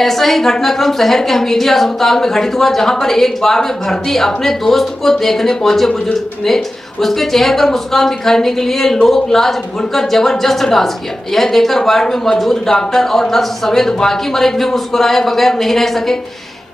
ऐसा ही घटनाक्रम शहर के हमीदिया अस्पताल में घटित हुआ, जहाँ पर एक बार में भर्ती अपने दोस्त को देखने पहुँचे बुज़ुर्ग ने। उसके चेहरे पर मुस्कान दिखाने के लिए लोक लाज भूलकर ज़बरदस्त डांस किया। यह देखकर वार्ड में मौजूद डॉक्टर और नर्स समेत बाकी मरीज़ भी मुस्कुराए बगैर नहीं रह सके।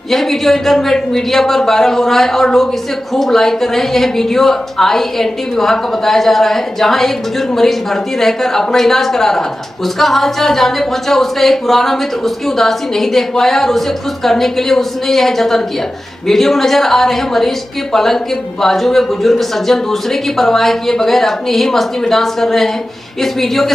यह वीडियो इंटरनेट मीडिया पर वायरल हो रहा है और लोग इसे खूब लाइक कर रहे हैं। यह वीडियो आईएनटी विभाग का बताया जा रहा है, जहाँ एक बुज़ुर्ग मरीज़ भर्ती रहकर अपना इलाज करा रहा था। उसका हालचाल जानने पहुँचा, उसका एक पुराना मित्र उसकी उदासी नहीं देख पाया और उसे खुश करने के लिए उसने यह जतन किया। वीडियो में नज़र आ रहे मरीज़ के पलंग के बाजू में बुज़ुर्ग सज्जन दूसरे की परवाह किए बगैर अपनी ही मस्ती में डांस कर रहे हैं। इस वीडियो के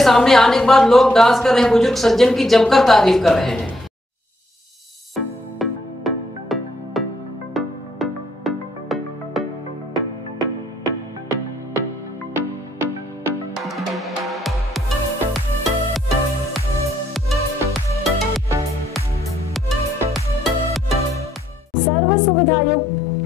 सामने आने के बाद लोग डांस कर रहे बुज़ुर्ग सज्जन की जमकर तारीफ़ कर रहे हैं।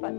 饭